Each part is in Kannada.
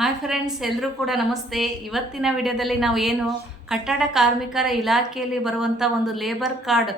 ಹಾಯ್ ಫ್ರೆಂಡ್ಸ್ ಎಲ್ಲರೂ ಕೂಡ ನಮಸ್ತೆ. ಇವತ್ತಿನ ವಿಡಿಯೋದಲ್ಲಿ ನಾವು ಏನು ಕಟ್ಟಡ ಕಾರ್ಮಿಕರ ಇಲಾಖೆಯಲ್ಲಿ ಬರುವಂಥ ಒಂದು ಲೇಬರ್ ಕಾರ್ಡ್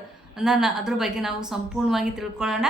ನಾನು ಅದ್ರ ಬಗ್ಗೆ ನಾವು ಸಂಪೂರ್ಣವಾಗಿ ತಿಳ್ಕೊಳ್ಳೋಣ.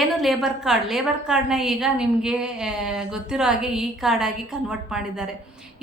ಏನು ಲೇಬರ್ ಕಾರ್ಡ್ ಲೇಬರ್ ಕಾರ್ಡ್ನ ಈಗ ನಿಮಗೆ ಗೊತ್ತಿರೋ ಹಾಗೆ ಈ ಕಾರ್ಡ್ ಆಗಿ ಕನ್ವರ್ಟ್ ಮಾಡಿದ್ದಾರೆ.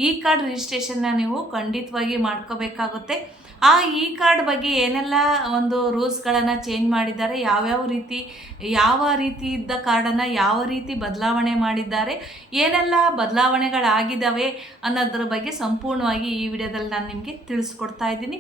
ಈ ಕಾರ್ಡ್ ರಿಜಿಸ್ಟ್ರೇಷನ್ನ ನೀವು ಖಂಡಿತವಾಗಿ ಮಾಡ್ಕೋಬೇಕಾಗುತ್ತೆ. ಆ ಇ ಕಾರ್ಡ್ ಬಗ್ಗೆ ಏನೆಲ್ಲ ಒಂದು ರೂಲ್ಸ್ಗಳನ್ನು ಚೇಂಜ್ ಮಾಡಿದ್ದಾರೆ, ಯಾವ್ಯಾವ ರೀತಿ, ಯಾವ ರೀತಿ ಇದ್ದ ಕಾರ್ಡನ್ನು ಯಾವ ರೀತಿ ಬದಲಾವಣೆ ಮಾಡಿದ್ದಾರೆ, ಏನೆಲ್ಲ ಬದಲಾವಣೆಗಳಾಗಿದ್ದಾವೆ ಅನ್ನೋದ್ರ ಬಗ್ಗೆ ಸಂಪೂರ್ಣವಾಗಿ ಈ ವಿಡಿಯೋದಲ್ಲಿ ನಾನು ನಿಮಗೆ ತಿಳಿಸ್ಕೊಡ್ತಾ ಇದ್ದೀನಿ.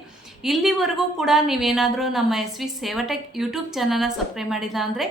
ಇಲ್ಲಿವರೆಗೂ ಕೂಡ ನೀವೇನಾದರೂ ನಮ್ಮ ಎಸ್ ವಿ ಸೇವಟೆಕ್ ಯೂಟ್ಯೂಬ್ ಚಾನಲ್ನ ಸಬ್ಸ್ಕ್ರೈಬ್ ಮಾಡಿಲ್ಲ ಅಂದರೆ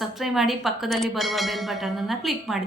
ಸಬ್ಸ್ಕ್ರೈಬ್ ಮಾಡಿ, ಪಕ್ಕದಲ್ಲಿ ಬರುವ ಬೆಲ್ ಬಟನನ್ನು ಕ್ಲಿಕ್ ಮಾಡಿ.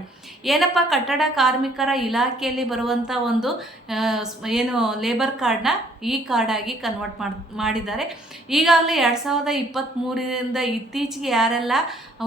ಏನಪ್ಪ, ಕಟ್ಟಡ ಕಾರ್ಮಿಕರ ಇಲಾಖೆಯಲ್ಲಿ ಬರುವಂಥ ಒಂದು ಏನು ಲೇಬರ್ ಕಾರ್ಡ್ನ ಈ ಕಾರ್ಡಾಗಿ ಕನ್ವರ್ಟ್ ಮಾಡಿ, ಮಾಡಿದ್ದಾರೆ. ಈಗಾಗಲೇ ಎರಡು ಸಾವಿರದ ಇಪ್ಪತ್ತ್ಮೂರರಿಂದ ಇತ್ತೀಚೆಗೆ ಯಾರೆಲ್ಲ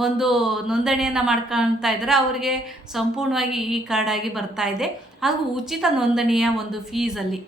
ಒಂದು ನೋಂದಣಿಯನ್ನು ಮಾಡ್ಕೊಳ್ತಾ ಇದ್ದಾರೆ, ಅವರಿಗೆ ಸಂಪೂರ್ಣವಾಗಿ ಈ ಕಾರ್ಡಾಗಿ ಬರ್ತಾ ಇದೆ. ಹಾಗೂ ಉಚಿತ ನೋಂದಣಿಯ ಒಂದು ಫೀಸಲ್ಲಿ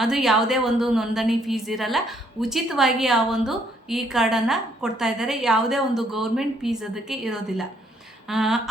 ಅದು ಯಾವುದೇ ಒಂದು ನೋಂದಣಿ ಫೀಸ್ ಇರಲ್ಲ. ಉಚಿತವಾಗಿ ಆ ಒಂದು ಈ ಕಾರ್ಡನ್ನು ಕೊಡ್ತಾ ಇದ್ದಾರೆ. ಯಾವುದೇ ಒಂದು ಗೌರ್ಮೆಂಟ್ ಫೀಸ್ ಅದಕ್ಕೆ ಇರೋದಿಲ್ಲ.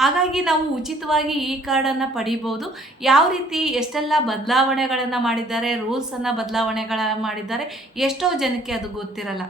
ಹಾಗಾಗಿ ನಾವು ಉಚಿತವಾಗಿ ಈ ಕಾರ್ಡನ್ನು ಪಡಿಬೋದು. ಯಾವ ರೀತಿ ಎಷ್ಟೆಲ್ಲ ಬದಲಾವಣೆಗಳನ್ನು ಮಾಡಿದ್ದಾರೆ ರೂಲ್ಸನ್ನು ಬದಲಾವಣೆಗಳ ಮಾಡಿದ್ದಾರೆ, ಎಷ್ಟೋ ಜನಕ್ಕೆ ಅದು ಗೊತ್ತಿರಲ್ಲ.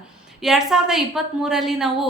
ಎರಡು ಸಾವಿರದ ಇಪ್ಪತ್ತ್ಮೂರಲ್ಲಿ ನಾವು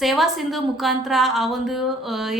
ಸೇವಾ ಸಿಂಧು ಮುಖಾಂತರ ಆ ಒಂದು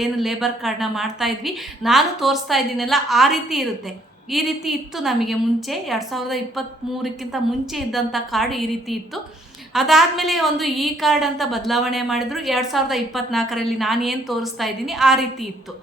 ಏನು ಲೇಬರ್ ಕಾರ್ಡ್ನ ಮಾಡ್ತಾ ಇದ್ವಿ. ನಾನು ತೋರಿಸ್ತಾ ಇದ್ದೀನಲ್ಲ, ಆ ರೀತಿ ಇರುತ್ತೆ. ಈ ರೀತಿ ಇತ್ತು ನಮಗೆ ಮುಂಚೆ, ಎರಡು ಸಾವಿರದ ಇಪ್ಪತ್ತ್ಮೂರಕ್ಕಿಂತ ಮುಂಚೆ ಇದ್ದಂಥ ಕಾರ್ಡ್ ಈ ರೀತಿ ಇತ್ತು. ಅದಾದಮೇಲೆ ಒಂದು ಈ ಕಾರ್ಡ್ ಅಂತ ಬದಲಾವಣೆ ಮಾಡಿದ್ರು. ಎರಡು ಸಾವಿರದ ಇಪ್ಪತ್ತ್ನಾಲ್ಕರಲ್ಲಿ ನಾನು ಏನು ತೋರಿಸ್ತಾ ಇದ್ದೀನಿ, ಆ ರೀತಿ ಇತ್ತು.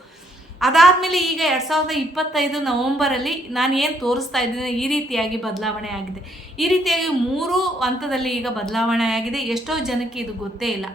ಅದಾದಮೇಲೆ ಈಗ ಎರಡು ಸಾವಿರದ ಇಪ್ಪತ್ತೈದು ನವಂಬರಲ್ಲಿ ನಾನು ಏನು ತೋರಿಸ್ತಾ ಇದ್ದೀನಿ, ಈ ರೀತಿಯಾಗಿ ಬದಲಾವಣೆ ಆಗಿದೆ. ಈ ರೀತಿಯಾಗಿ ಮೂರು ಹಂತದಲ್ಲಿ ಈಗ ಬದಲಾವಣೆ ಆಗಿದೆ. ಎಷ್ಟೋ ಜನಕ್ಕೆ ಇದು ಗೊತ್ತೇ ಇಲ್ಲ.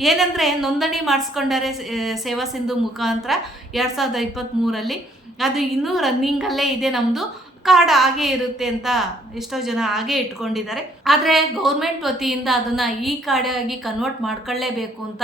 ಏನಂದರೆ ನೋಂದಣಿ ಮಾಡಿಸ್ಕೊಂಡರೆ ಸೇವಾ ಸಿಂಧು ಮುಖಾಂತರ ಎರಡು ಸಾವಿರದ ಇಪ್ಪತ್ತ್ಮೂರಲ್ಲಿ ಅದು ಇನ್ನೂ ರನ್ನಿಂಗಲ್ಲೇ ಇದೆ ನಮ್ಮದು ಕಾರ್ಡ್ ಹಾಗೆ ಇರುತ್ತೆ ಅಂತ ಎಷ್ಟೋ ಜನ ಹಾಗೆ ಇಟ್ಕೊಂಡಿದ್ದಾರೆ. ಆದರೆ ಗೌರ್ಮೆಂಟ್ ವತಿಯಿಂದ ಅದನ್ನು ಈ ಕಾರ್ಡ್ ಆಗಿ ಕನ್ವರ್ಟ್ ಮಾಡ್ಕೊಳ್ಳೇಬೇಕು ಅಂತ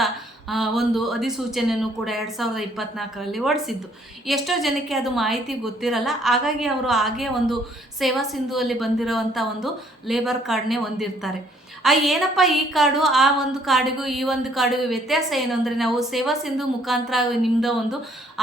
ಒಂದು ಅಧಿಸೂಚನೆಯನ್ನು ಕೂಡ ಎರಡು ಸಾವಿರದ ಇಪ್ಪತ್ನಾಲ್ಕರಲ್ಲಿ ಹೊರಡಿಸಿದ್ದು ಎಷ್ಟೋ ಜನಕ್ಕೆ ಅದು ಮಾಹಿತಿ ಗೊತ್ತಿರಲ್ಲ, ಹಾಗಾಗಿ ಅವರು ಹಾಗೇ ಒಂದು ಸೇವಾ ಸಿಂಧುವಲ್ಲಿ ಬಂದಿರೋವಂಥ ಒಂದು ಲೇಬರ್ ಕಾರ್ಡ್ನೇ ಹೊಂದಿರ್ತಾರೆ. ಆ, ಏನಪ್ಪ ಈ ಕಾರ್ಡು? ಆ ಒಂದು ಕಾರ್ಡಿಗೂ ಈ ಒಂದು ಕಾರ್ಡಿಗೂ ವ್ಯತ್ಯಾಸ ಏನು ಅಂದರೆ ನಾವು ಸೇವಾ ಸಿಂಧು ಮುಖಾಂತರ ನಿಮ್ಮದ ಒಂದು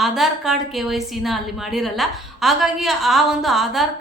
ಆಧಾರ್ ಕಾರ್ಡ್ ಕೆ ವೈ ಸಿನ ಅಲ್ಲಿ ಮಾಡಿರಲ್ಲ ಹಾಗಾಗಿ ಆ ಒಂದು ಆಧಾರ್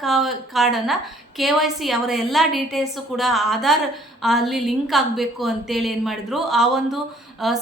ಕಾರ್ಡನ್ನು ಕೆ ವೈ ಸಿ ಅವರ ಎಲ್ಲ ಡೀಟೇಲ್ಸು ಕೂಡ ಆಧಾರ್ ಅಲ್ಲಿ ಲಿಂಕ್ ಆಗಬೇಕು ಅಂತೇಳಿ ಏನು ಮಾಡಿದ್ರು. ಆ ಒಂದು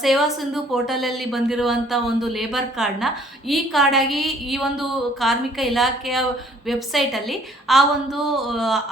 ಸೇವಾ ಸಿಂಧು ಪೋರ್ಟಲಲ್ಲಿ ಬಂದಿರುವಂಥ ಒಂದು ಲೇಬರ್ ಕಾರ್ಡ್ನ ಈ ಕಾರ್ಡಾಗಿ ಈ ಒಂದು ಕಾರ್ಮಿಕ ಇಲಾಖೆಯ ವೆಬ್ಸೈಟಲ್ಲಿ ಆ ಒಂದು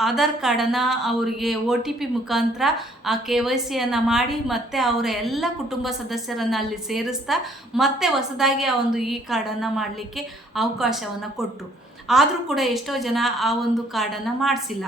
ಆಧಾರ್ ಕಾರ್ಡನ್ನು ಅವರಿಗೆ ಒ ಟಿ ಪಿ ಮುಖಾಂತರ ಆ ಕೆ ವೈ ಸಿಯನ್ನು ಮಾಡಿ ಮತ್ತೆ ಅವರ ಎಲ್ಲ ಕುಟುಂಬ ಸದಸ್ಯರನ್ನು ಅಲ್ಲಿ ಸೇರಿಸ್ತಾ ಮತ್ತೆ ಹೊಸದಾಗಿ ಆ ಒಂದು ಈ ಕಾರ್ಡನ್ನು ಮಾಡಲಿಕ್ಕೆ ಅವಕಾಶವನ್ನು ಕೊಟ್ಟರು ಆದರೂ ಕೂಡ ಎಷ್ಟೋ ಜನ ಆ ಒಂದು ಕಾರ್ಡನ್ನು ಮಾಡಿಸಿಲ್ಲ.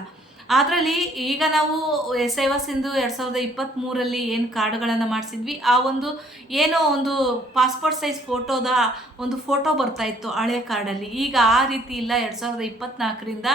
ಅದರಲ್ಲಿ ಈಗ ನಾವು ಸೇವಾ ಸಿಂಧು ಎರಡು ಸಾವಿರದ ಇಪ್ಪತ್ತ್ಮೂರಲ್ಲಿ ಏನು ಕಾರ್ಡ್ಗಳನ್ನು ಮಾಡಿಸಿದ್ವಿ, ಆ ಒಂದು ಏನೋ ಒಂದು ಪಾಸ್ಪೋರ್ಟ್ ಸೈಜ್ ಫೋಟೋದ ಒಂದು ಫೋಟೋ ಬರ್ತಾ ಇತ್ತು ಹಳೆ ಕಾರ್ಡಲ್ಲಿ. ಈಗ ಆ ರೀತಿ ಇಲ್ಲ, ಎರಡು ಸಾವಿರದ ಇಪ್ಪತ್ತ್ನಾಲ್ಕರಿಂದ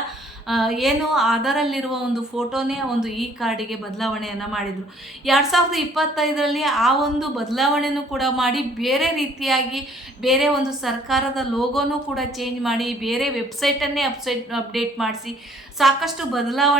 ಏನು ಅದರಲ್ಲಿರುವ ಒಂದು ಫೋಟೋನೇ ಒಂದು ಈ ಕಾರ್ಡಿಗೆ ಬದಲಾವಣೆಯನ್ನು ಮಾಡಿದರು. ಎರಡು ಸಾವಿರದ ಇಪ್ಪತ್ತೈದರಲ್ಲಿ ಆ ಒಂದು ಬದಲಾವಣೆನೂ ಕೂಡ ಮಾಡಿ, ಬೇರೆ ರೀತಿಯಾಗಿ ಬೇರೆ ಒಂದು ಸರ್ಕಾರದ ಲೋಗೋನೂ ಕೂಡ ಚೇಂಜ್ ಮಾಡಿ, ಬೇರೆ ವೆಬ್ಸೈಟನ್ನೇ ಅಪ್ಸೈಟ್ ಅಪ್ಡೇಟ್ ಮಾಡಿಸಿ, ಸಾಕಷ್ಟು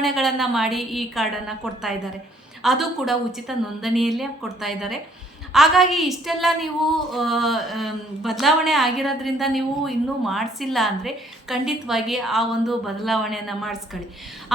ಬದಲಾವಣೆಗಳನ್ನು ಮಾಡಿ ಈ ಕಾರ್ಡನ್ನು ಕೊಡ್ತಾ ಇದ್ದಾರೆ. ಅದು ಕೂಡ ಉಚಿತ ನೋಂದಣಿಯಲ್ಲೇ ಕೊಡ್ತಾ ಇದ್ದಾರೆ. ಹಾಗಾಗಿ ಇಷ್ಟೆಲ್ಲ ನೀವು ಬದಲಾವಣೆ ಆಗಿರೋದ್ರಿಂದ ನೀವು ಇನ್ನೂ ಮಾಡಿಸಿಲ್ಲ ಅಂದರೆ ಖಂಡಿತವಾಗಿ ಆ ಒಂದು ಬದಲಾವಣೆಯನ್ನು ಮಾಡಿಸ್ಕೊಳ್ಳಿ.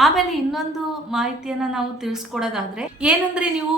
ಆಮೇಲೆ ಇನ್ನೊಂದು ಮಾಹಿತಿಯನ್ನು ನಾವು ತಿಳಿಸ್ಕೊಡೋದಾದರೆ, ಏನಂದರೆ ನೀವು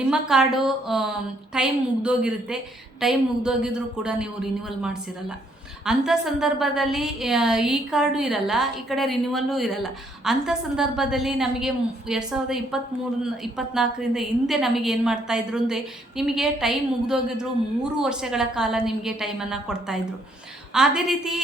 ನಿಮ್ಮ ಕಾರ್ಡು ಟೈಮ್ ಮುಗ್ದೋಗಿರುತ್ತೆ. ಟೈಮ್ ಮುಗ್ದೋಗಿದ್ರೂ ಕೂಡ ನೀವು ರಿನ್ಯೂವಲ್ ಮಾಡಿಸಿರಲ್ಲ. ಅಂಥ ಸಂದರ್ಭದಲ್ಲಿ ಈ ಕಾರ್ಡು ಇರಲ್ಲ, ಈ ಕಡೆ ರಿನ್ಯೂವಲ್ಲು ಇರಲ್ಲ. ಅಂಥ ಸಂದರ್ಭದಲ್ಲಿ ನಮಗೆ ಎರಡು ಸಾವಿರದ ಇಪ್ಪತ್ತ್ಮೂರು ಇಪ್ಪತ್ನಾಲ್ಕರಿಂದ ಹಿಂದೆ ನಮಗೆ ಏನು ಮಾಡ್ತಾ ಇದ್ರು ಅಂದರೆ, ನಿಮಗೆ ಟೈಮ್ ಮುಗಿದೋಗಿದ್ರು, ಮೂರು ವರ್ಷಗಳ ಕಾಲ ನಿಮಗೆ ಟೈಮನ್ನು ಕೊಡ್ತಾಯಿದ್ರು ಅದೇ ರೀತಿ,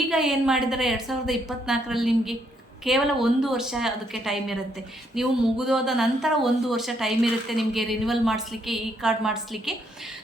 ಈಗ ಏನು ಮಾಡಿದರೆ, ಎರಡು ಸಾವಿರದ ಇಪ್ಪತ್ನಾಲ್ಕರಲ್ಲಿ ನಿಮಗೆ ಕೇವಲ ಒಂದು ವರ್ಷ ಅದಕ್ಕೆ ಟೈಮ್ ಇರುತ್ತೆ. ನೀವು ಮುಗಿದೋದ ನಂತರ ಒಂದು ವರ್ಷ ಟೈಮ್ ಇರುತ್ತೆ ನಿಮಗೆ ರಿನ್ಯೂವಲ್ ಮಾಡಿಸ್ಲಿಕ್ಕೆ, ಈ ಕಾರ್ಡ್ ಮಾಡಿಸ್ಲಿಕ್ಕೆ.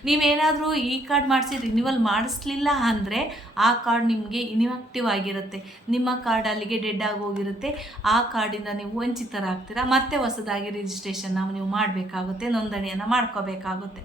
ನೀವೇನಾದರೂ ಈ ಕಾರ್ಡ್ ಮಾಡಿಸಿ ರಿನ್ಯೂವಲ್ ಮಾಡಿಸ್ಲಿಲ್ಲ ಅಂದರೆ ಆ ಕಾರ್ಡ್ ನಿಮಗೆ ಇನ್ಆಕ್ಟಿವ್ ಆಗಿರುತ್ತೆ. ನಿಮ್ಮ ಕಾರ್ಡ್ ಅಲ್ಲಿಗೆ ಡೆಡ್ ಆಗೋಗಿರುತ್ತೆ. ಆ ಕಾರ್ಡಿಂದ ನೀವು ವಂಚಿತರಾಗ್ತೀರ. ಮತ್ತೆ ಹೊಸದಾಗಿ ರಿಜಿಸ್ಟ್ರೇಷನ್ನ ನೀವು ಮಾಡಬೇಕಾಗುತ್ತೆ, ನೋಂದಣಿಯನ್ನು ಮಾಡ್ಕೋಬೇಕಾಗುತ್ತೆ.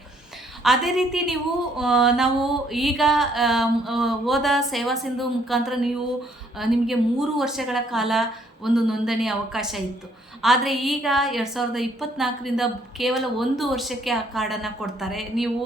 ಅದೇ ರೀತಿ ನೀವು ನಾವು ಈಗ ಹೋದ ಸೇವಾ ಸಿಂಧು ಮುಖಾಂತರ ನೀವು ನಿಮಗೆ ಮೂರು ವರ್ಷಗಳ ಕಾಲ ಒಂದು ನೋಂದಣಿ ಅವಕಾಶ ಇತ್ತು. ಆದರೆ ಈಗ ಎರಡು ಸಾವಿರದ ಇಪ್ಪತ್ನಾಲ್ಕರಿಂದ ಕೇವಲ ಒಂದು ವರ್ಷಕ್ಕೆ ಆ ಕಾರ್ಡನ್ನು ಕೊಡ್ತಾರೆ. ನೀವು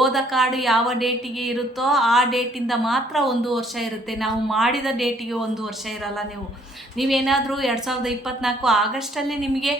ಓದ ಕಾರ್ಡು ಯಾವ ಡೇಟಿಗೆ ಇರುತ್ತೋ ಆ ಡೇಟಿಂದ ಮಾತ್ರ ಒಂದು ವರ್ಷ ಇರುತ್ತೆ. ನಾವು ಮಾಡಿದ ಡೇಟಿಗೆ ಒಂದು ವರ್ಷ ಇರಲ್ಲ ನೀವು. ನೀವೇನಾದರೂ ಎರಡು ಸಾವಿರದ ಇಪ್ಪತ್ತ್ನಾಲ್ಕು ಆಗಸ್ಟಲ್ಲಿ ನಿಮಗೆ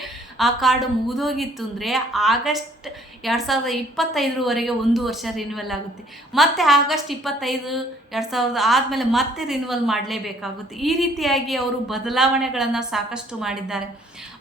ಆ ಕಾರ್ಡು ಮುಗಿದೋಗಿತ್ತು ಅಂದರೆ ಆಗಸ್ಟ್ ಎರಡು ಸಾವಿರದ ಇಪ್ಪತ್ತೈದರವರೆಗೆ ಒಂದು ವರ್ಷ ರಿನ್ಯೂವಲ್ ಆಗುತ್ತೆ. ಮತ್ತೆ ಆಗಸ್ಟ್ ಇಪ್ಪತ್ತೈದು ಎರಡು ಸಾವಿರದ ಆದಮೇಲೆ ಮತ್ತೆ ರಿನ್ಯೂವಲ್ ಮಾಡಲೇಬೇಕಾಗುತ್ತೆ. ಈ ರೀತಿಯಾಗಿ ಅವರು ಬದಲಾವಣೆಗಳನ್ನು ಸಾಕಷ್ಟು ಮಾಡಿದ್ದಾರೆ.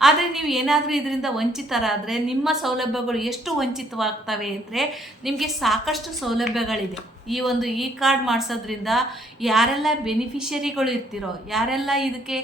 ಆದರೆ ನೀವು ಏನಾದರೂ ಇದರಿಂದ ವಂಚಿತರಾದರೆ, ನಿಮ್ಮ ಸೌಲಭ್ಯಗಳು ಎಷ್ಟು ವಂಚಿತವಾಗ್ತವೆ ಅಂದರೆ, ನಿಮಗೆ ಸಾಕಷ್ಟು ಸೌಲಭ್ಯಗಳಿದೆ. ಈ ಒಂದು ಇ ಕಾರ್ಡ್ ಮಾಡಿಸೋದ್ರಿಂದ ಯಾರೆಲ್ಲ ಬೆನಿಫಿಷರಿಗಳು ಇರ್ತಿರೋ, ಯಾರೆಲ್ಲ ಇದಕ್ಕೆ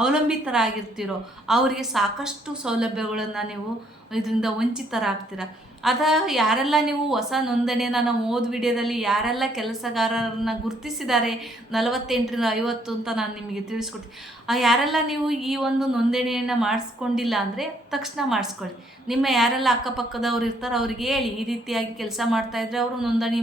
ಅವಲಂಬಿತರಾಗಿರ್ತಿರೋ, ಅವರಿಗೆ ಸಾಕಷ್ಟು ಸೌಲಭ್ಯಗಳನ್ನು ನೀವು ಇದರಿಂದ ವಂಚಿತರಾಗ್ತೀರ. ಅದ ಯಾರೆಲ್ಲ ನೀವು ಹೊಸ ನೋಂದಣಿಯನ್ನು ನಾವು ಓದ್ ವಿಡಿಯೋದಲ್ಲಿ ಯಾರೆಲ್ಲ ಕೆಲಸಗಾರರನ್ನ ಗುರುತಿಸಿದ್ದಾರೆ, ನಲವತ್ತೆಂಟರಿಂದ ಐವತ್ತು ಅಂತ ನಾನು ನಿಮಗೆ ತಿಳಿಸ್ಕೊಡ್ತೀನಿ. ಆ ಯಾರೆಲ್ಲ ನೀವು ಈ ಒಂದು ನೋಂದಣಿಯನ್ನು ಮಾಡಿಸ್ಕೊಂಡಿಲ್ಲ ಅಂದರೆ ತಕ್ಷಣ ಮಾಡಿಸ್ಕೊಳ್ಳಿ. ನಿಮ್ಮ ಯಾರೆಲ್ಲ ಅಕ್ಕಪಕ್ಕದವ್ರು ಇರ್ತಾರೋ ಅವ್ರಿಗೆ ಹೇಳಿ. ಈ ರೀತಿಯಾಗಿ ಕೆಲಸ ಮಾಡ್ತಾ ಇದ್ರೆ ಅವರು ನೋಂದಣಿ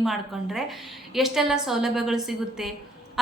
ಮಾಡಿಕೊಂಡ್ರೆ ಎಷ್ಟೆಲ್ಲ ಸೌಲಭ್ಯಗಳು ಸಿಗುತ್ತೆ?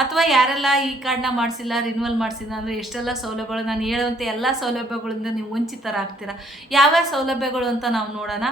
ಅಥವಾ ಯಾರೆಲ್ಲ ಈ ಕಾರ್ಡ್ನ ಮಾಡಿಸಿಲ್ಲ ರಿನ್ಯೂವಲ್ ಮಾಡಿಸಿಲ್ಲ ಅಂದರೆ ಎಷ್ಟೆಲ್ಲ ಸೌಲಭ್ಯಗಳು, ನಾನು ಹೇಳುವಂಥ ಎಲ್ಲ ಸೌಲಭ್ಯಗಳಿಂದ ನೀವು ವಂಚಿತರಾಗ್ತೀರಾ? ಯಾವ್ಯಾವ ಸೌಲಭ್ಯಗಳು ಅಂತ ನಾವು ನೋಡೋಣ.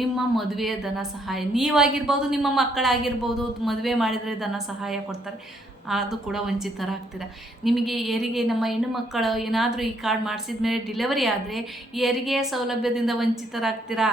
ನಿಮ್ಮ ಮದುವೆಯ ಧನ ಸಹಾಯ. ನೀವಾಗಿರ್ಬೋದು, ನಿಮ್ಮ ಮಕ್ಕಳಾಗಿರ್ಬೋದು, ಮದುವೆ ಮಾಡಿದರೆ ಧನ ಸಹಾಯ ಕೊಡ್ತಾರೆ. ಅದು ಕೂಡ ವಂಚಿತರಾಗ್ತೀರ ನಿಮಗೆ ಹೆರಿಗೆ ನಮ್ಮ ಹೆಣ್ಣು ಮಕ್ಕಳು ಏನಾದರೂ ಈ ಕಾರ್ಡ್ ಮಾಡಿಸಿದ ಮೇಲೆ ಡಿಲೆವರಿ ಆದರೆ ಈ ಹೆರಿಗೆ ಸೌಲಭ್ಯದಿಂದ ವಂಚಿತರಾಗ್ತೀರಾ?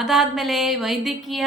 ಅದಾದಮೇಲೆ ವೈದ್ಯಕೀಯ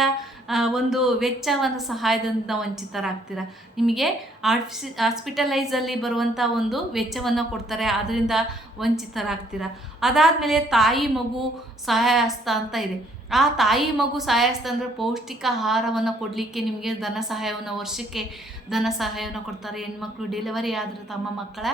ಒಂದು ವೆಚ್ಚವನ್ನು ಸಹಾಯದಿಂದ ವಂಚಿತರಾಗ್ತೀರ? ನಿಮಗೆ ಆರ್ಟಿಸಿ, ಹಾಸ್ಪಿಟಲೈಸಲ್ಲಿ ಬರುವಂಥ ಒಂದು ವೆಚ್ಚವನ್ನು ಕೊಡ್ತಾರೆ ಅದರಿಂದ ವಂಚಿತರಾಗ್ತೀರ? ಅದಾದಮೇಲೆ ತಾಯಿ ಮಗು ಸಹಾಯ ಹಸ್ತ ಅಂತ ಇದೆ. ಆ ತಾಯಿ ಮಗು ಸಾಯಿಸ್ತಂದ್ರೆ ಪೌಷ್ಟಿಕ ಆಹಾರವನ್ನು ಕೊಡಲಿಕ್ಕೆ ನಿಮಗೆ ಧನ ಸಹಾಯವನ್ನು, ವರ್ಷಕ್ಕೆ ಧನ ಸಹಾಯವನ್ನು ಕೊಡ್ತಾರೆ. ಹೆಣ್ಮಕ್ಳು ಡೆಲಿವರಿ ಆದರೆ ತಮ್ಮ ಮಕ್ಕಳ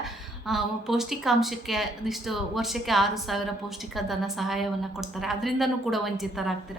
ಪೌಷ್ಟಿಕಾಂಶಕ್ಕೆ ಇಷ್ಟು ವರ್ಷಕ್ಕೆ ಆರು ಸಾವಿರ ಪೌಷ್ಟಿಕ ಧನ ಸಹಾಯವನ್ನು ಕೊಡ್ತಾರೆ. ಅದರಿಂದನೂ ಕೂಡ ವಂಚಿತರಾಗ್ತೀರ.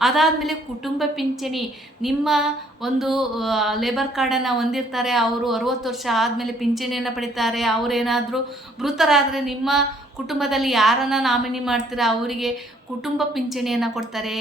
ಅದಾದಮೇಲೆ ಕುಟುಂಬ ಪಿಂಚಣಿ, ನಿಮ್ಮ ಒಂದು ಲೇಬರ್ ಕಾರ್ಡನ್ನು ಹೊಂದಿರ್ತಾರೆ. ಅವರು ಅರುವತ್ತು ವರ್ಷ ಆದಮೇಲೆ ಪಿಂಚಣಿಯನ್ನು ಪಡಿತಾರೆ. ಅವರೇನಾದರೂ ಮೃತರಾದರೆ ನಿಮ್ಮ ಕುಟುಂಬದಲ್ಲಿ ಯಾರನ್ನ ನಾಮಿನಿ ಮಾಡ್ತೀರಾ? ಅವರಿಗೆ ಕುಟುಂಬ ಪಿಂಚಣಿಯನ್ನು ಕೊಡ್ತಾರೆ.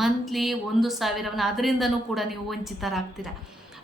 ಮಂತ್ಲಿ ಒಂದು ಸಾವಿರವನ್ನು ಅದರಿಂದನೂ ಕೂಡ ನೀವು ವಂಚಿತರಾಗ್ತೀರ?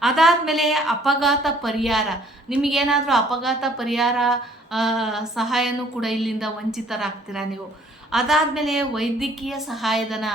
ಅದಾದಮೇಲೆ ಅಪಘಾತ ಪರಿಹಾರ. ನಿಮಗೇನಾದರೂ ಅಪಘಾತ ಪರಿಹಾರ ಸಹಾಯನೂ ಕೂಡ ಇಲ್ಲಿಂದ ವಂಚಿತರಾಗ್ತೀರಾ ನೀವು? ಅದಾದಮೇಲೆ ವೈದ್ಯಕೀಯ ಸಹಾಯಧನ.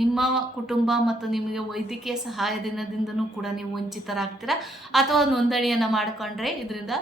ನಿಮ್ಮ ಕುಟುಂಬ ಮತ್ತು ನಿಮಗೆ ವೈದ್ಯಕೀಯ ಸಹಾಯಧನದಿಂದನೂ ಕೂಡ ನೀವು ವಂಚಿತರಾಗ್ತೀರಾ? ಅಥವಾ ನೋಂದಣಿಯನ್ನು ಮಾಡಿಕೊಂಡ್ರೆ ಇದರಿಂದ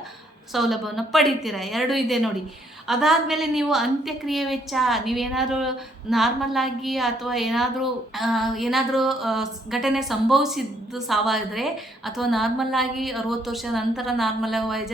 ಸೌಲಭ್ಯವನ್ನು ಪಡಿತೀರಾ? ಎರಡೂ ಇದೆ ನೋಡಿ. ಅದಾದಮೇಲೆ ನೀವು ಅಂತ್ಯಕ್ರಿಯೆ ವೆಚ್ಚ, ನೀವೇನಾದರೂ ನಾರ್ಮಲ್ ಆಗಿ ಅಥವಾ ಏನಾದರೂ ಏನಾದರೂ ಘಟನೆ ಸಂಭವಿಸಿದ್ದು ಸಾವಾದರೆ ಅಥವಾ ನಾರ್ಮಲ್ ಆಗಿ ಅರುವತ್ತು ವರ್ಷ ನಂತರ ನಾರ್ಮಲ್ ವೈಜ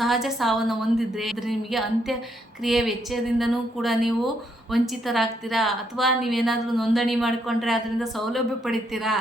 ಸಹಜ ಸಾವನ್ನು ಹೊಂದಿದ್ರೆ ನಿಮಗೆ ಅಂತ್ಯಕ್ರಿಯೆ ವೆಚ್ಚದಿಂದನೂ ಕೂಡ ನೀವು ವಂಚಿತರಾಗ್ತೀರಾ? ಅಥವಾ ನೀವೇನಾದರೂ ನೋಂದಣಿ ಮಾಡಿಕೊಂಡ್ರೆ ಅದರಿಂದ ಸೌಲಭ್ಯ ಪಡಿತೀರಾ?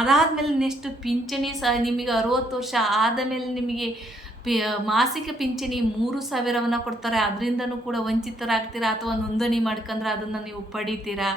ಅದಾದಮೇಲೆ ನೆಕ್ಸ್ಟ್ ಪಿಂಚಣಿ ಸಹ ನಿಮಗೆ ಅರುವತ್ತು ವರ್ಷ ಆದ ಮೇಲೆ ನಿಮಗೆ ಪಿ ಮಾಸಿಕ ಪಿಂಚಣಿ ಮೂರು ಸಾವಿರವನ್ನು ಕೊಡ್ತಾರೆ. ಅದರಿಂದನೂ ಕೂಡ ವಂಚಿತರಾಗ್ತೀರಾ ಅಥವಾ ನೋಂದಣಿ ಮಾಡ್ಕೊಂಡ್ರೆ ಅದನ್ನು ನೀವು ಪಡಿತೀರಾ?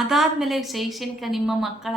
ಅದಾದಮೇಲೆ ಶೈಕ್ಷಣಿಕ ನಿಮ್ಮ ಮಕ್ಕಳ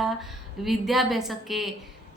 ವಿದ್ಯಾಭ್ಯಾಸಕ್ಕೆ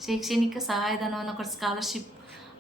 ಶೈಕ್ಷಣಿಕ ಸಹಾಯಧನವನ್ನು ಕೊಟ್ಟು ಸ್ಕಾಲರ್ಶಿಪ್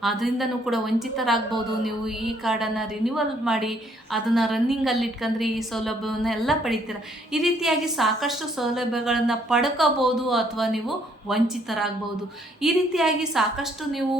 ಅದರಿಂದನೂ ಕೂಡ ವಂಚಿತರಾಗ್ಬೋದು. ನೀವು ಈ ಕಾರ್ಡನ್ನು ರಿನ್ಯೂವಲ್ ಮಾಡಿ ಅದನ್ನು ರನ್ನಿಂಗಲ್ಲಿ ಇಟ್ಕೊಂಡ್ರೆ ಈ ಸೌಲಭ್ಯವನ್ನು ಎಲ್ಲ ಪಡಿತೀರ? ಈ ರೀತಿಯಾಗಿ ಸಾಕಷ್ಟು ಸೌಲಭ್ಯಗಳನ್ನು ಪಡ್ಕೋಬೋದು ಅಥವಾ ನೀವು ವಂಚಿತರಾಗ್ಬೋದು. ಈ ರೀತಿಯಾಗಿ ಸಾಕಷ್ಟು ನೀವು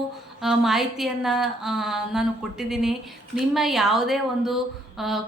ಮಾಹಿತಿಯನ್ನು ನಾನು ಕೊಟ್ಟಿದ್ದೀನಿ. ನಿಮ್ಮ ಯಾವುದೇ ಒಂದು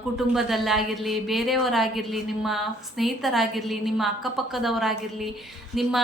ಕುಟುಂಬದಲ್ಲಾಗಿರಲಿ, ಬೇರೆಯವರಾಗಿರಲಿ, ನಿಮ್ಮ ಸ್ನೇಹಿತರಾಗಿರಲಿ, ನಿಮ್ಮ ಅಕ್ಕಪಕ್ಕದವರಾಗಿರಲಿ, ನಿಮ್ಮ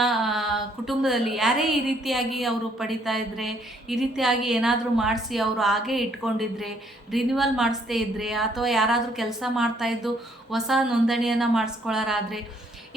ಕುಟುಂಬದಲ್ಲಿ ಯಾರೇ ಈ ರೀತಿಯಾಗಿ ಅವರು ಪಡಿತಾ ಇದ್ದರೆ ಈ ರೀತಿಯಾಗಿ ಏನಾದರೂ ಮಾಡಿಸಿ ಅವರು ಹಾಗೇ ಇಟ್ಕೊಂಡಿದ್ರೆ ರಿನ್ಯೂವಲ್ ಮಾಡಿಸ್ದೇ ಇದ್ದರೆ ಅಥವಾ ಯಾರಾದರೂ ಕೆಲಸ ಮಾಡ್ತಾ ಇದ್ದು ಹೊಸ ನೋಂದಣಿಯನ್ನು ಮಾಡಿಸ್ಕೊಳ್ಳೋರಾದರೆ,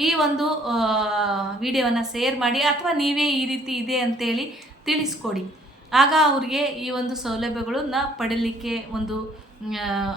ಈ ಒಂದು ವಿಡಿಯೋವನ್ನು ಶೇರ್ ಮಾಡಿ ಅಥವಾ ನೀವೇ ಈ ರೀತಿ ಇದೆ ಅಂತೇಳಿ ತಿಳಿಸ್ಕೊಡಿ. ಆಗ ಅವ್ರಿಗೆ ಈ ಒಂದು ಸೌಲಭ್ಯಗಳನ್ನ ಪಡೀಲಿಕ್ಕೆ ಒಂದು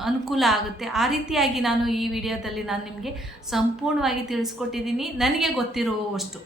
ಅನುಕೂಲ ಆಗುತ್ತೆ. ಆ ರೀತಿಯಾಗಿ ನಾನು ಈ ವಿಡಿಯೋದಲ್ಲಿ ನಾನು ನಿಮಗೆ ಸಂಪೂರ್ಣವಾಗಿ ತಿಳಿಸ್ಕೊಟ್ಟಿದ್ದೀನಿ. ನನಗೆ ಗೊತ್ತಿರುವಷ್ಟು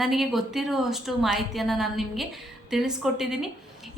ನನಗೆ ಗೊತ್ತಿರುವಷ್ಟು ಮಾಹಿತಿಯನ್ನು ನಾನು ನಿಮಗೆ ತಿಳಿಸ್ಕೊಟ್ಟಿದ್ದೀನಿ.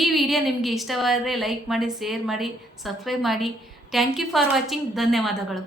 ಈ ವಿಡಿಯೋ ನಿಮಗೆ ಇಷ್ಟವಾದರೆ ಲೈಕ್ ಮಾಡಿ, ಶೇರ್ ಮಾಡಿ, ಸಬ್ಸ್ಕ್ರೈಬ್ ಮಾಡಿ. ಥ್ಯಾಂಕ್ ಯು ಫಾರ್ ವಾಚಿಂಗ್ ಧನ್ಯವಾದಗಳು.